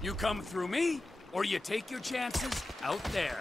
You come through me, or you take your chances out there.